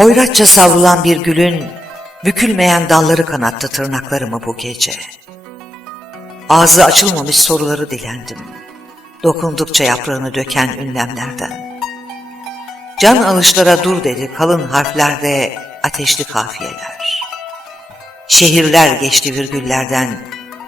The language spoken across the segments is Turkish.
Hoyratça savrulan bir gülün bükülmeyen dalları kanattı tırnaklarımı bu gece. Ağzı açılmamış soruları dilendim. Dokundukça yaprağını döken ünlemlerden. Can alışlara dur dedi kalın harflerde ateşli kafiyeler. Şehirler geçti virgüllerden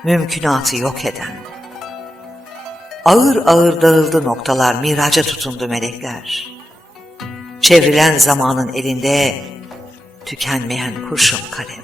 mümkünatı yok eden. Ağır ağır dağıldı noktalar, miraca tutundu melekler. Çevrilen zamanın elinde tükenmeyen kurşun kalem.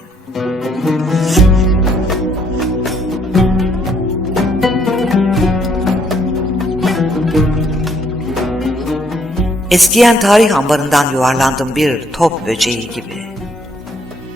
Eskiyen tarih ambarından yuvarlandım bir top böceği gibi.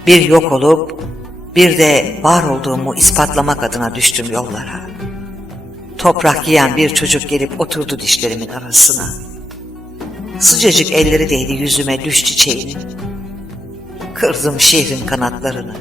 Bir yok olup bir de var olduğumu ispatlamak adına düştüm yollara. Toprak yiyen bir çocuk gelip oturdu dişlerimin arasına. Sıcacık elleri değdi yüzüme düş çiçeğinin. Kırdım şehrin kanatlarını.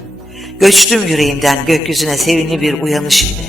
Göçtüm yüreğimden gökyüzüne sevimli bir uyanış ile.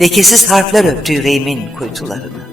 Lekesiz harfler öptü yüreğimin kuytularını.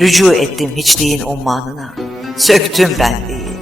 Rücu ettim hiçliğin ummanına. Söktüm benliği.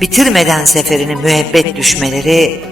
Bitirmeden seferini müebbet düşmeleri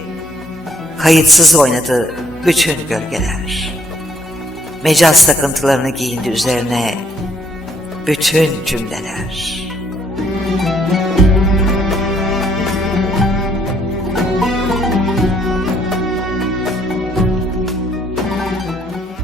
kayıtsız oynadı bütün gölgeler. Mecaz takıntılarını giyindi üzerine bütün cümleler.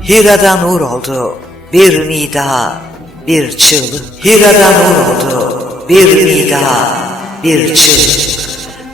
Hira'da nur oldu bir nida, bir çığlık. Hira'da nur oldu bir nida, bir çığlık.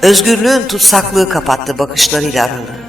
Özgürlüğün tutsaklığı kapattı bakışlarıyla aralığı.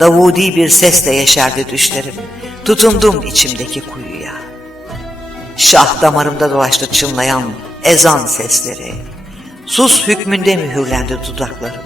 Davudi bir sesle yeşerdi düşlerim. Tutundum içimdeki kuyuya. Şah damarımda dolaştı çınlayan ezan sesleri. Sus hükmünde mühürlendi dudaklarım.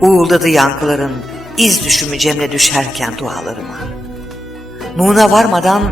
Uğuldadı yankıların iz düşümü cemre düşerken dualarıma. Nuna varmadan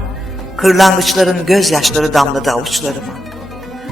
kırlangıçların gözyaşları damladı avuçlarıma.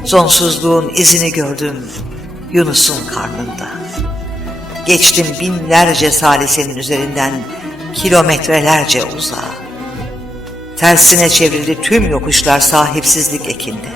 Sonsuzluğun izini gördüm Yunus'un karnında. Geçtim binlerce salisenin üzerinden kilometrelerce uzağa. Tersine çevrildi tüm yokuşlar sahipsizlik ekinde.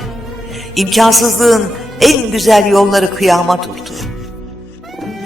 İmkansızlığın en güzel yolları kıyama durdu.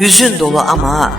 Hüzün dolu ama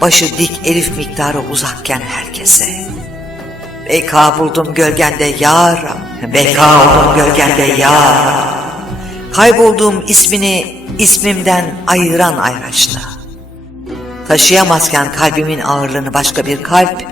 başı dik elif miktarı uzakken herkese. Beka buldum gölgende yar, beka oldum gölgende yar. Kaybolduğum ismini ismimden ayıran ayraçta. Taşıyamazken kalbimin ağırlığını başka bir kalp,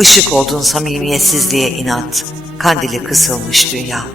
ışık oldun samimiyetsizliğe inat, kandili kısılmış dünya.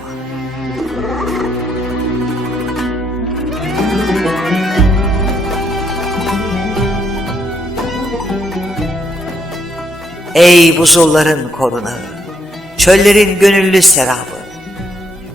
Ey buzulların korunağı, çöllerin gönüllü serabı,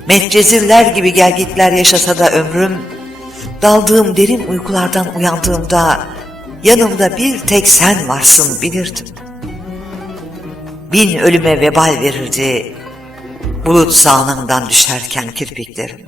Medcezirler gibi gelgitler yaşasa da ömrüm, daldığım derin uykulardan uyandığımda yanımda bir tek sen varsın bilirdim. Bin ölüme vebal verirdi bulut sağanından düşerken kirpiklerim.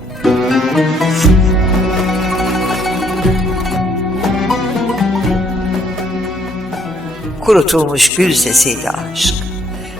Kurutulmuş gül sesiydi aşk.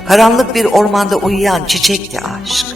Karanlık bir ormanda uyuyan çiçekti aşk.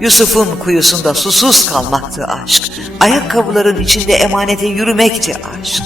Yusuf'un kuyusunda susuz kalmaktı aşk. Ayakkabıların içinde emanete yürümekti aşk.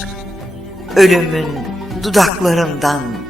Ölümün dudaklarından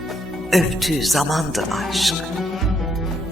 öptüğü zamandı aşk.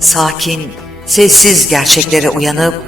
Sakin, sessiz gerçeklere uyanıp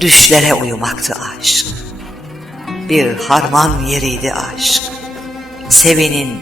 düşlere uyumaktı aşk. Bir harman yeriydi aşk. Sevenin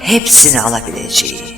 hepsini alabileceği.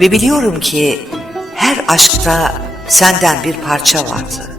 Ve biliyorum ki her aşkta senden bir parça vardı.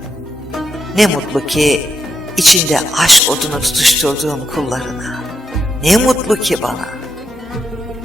Ne mutlu ki içinde aşk odunu tutuşturduğum kullarına. Ne mutlu ki bana.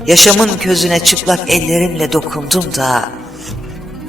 Yaşamın közüne çıplak ellerimle dokundum da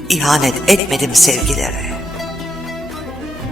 ihanet etmedim sevgilere.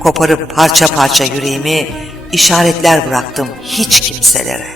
Koparıp parça parça yüreğimi işaretler bıraktım hiç kimselere.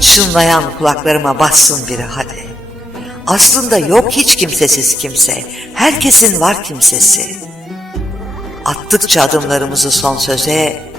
Çınlayan kulaklarıma bassın biri hadi. Aslında yok hiç kimsesiz kimse. Herkesin var kimsesi. Attıkça adımlarımızı son söze,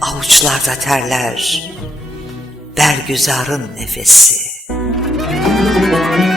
avuçlarda terler, bergüzarın nefesi. Müzik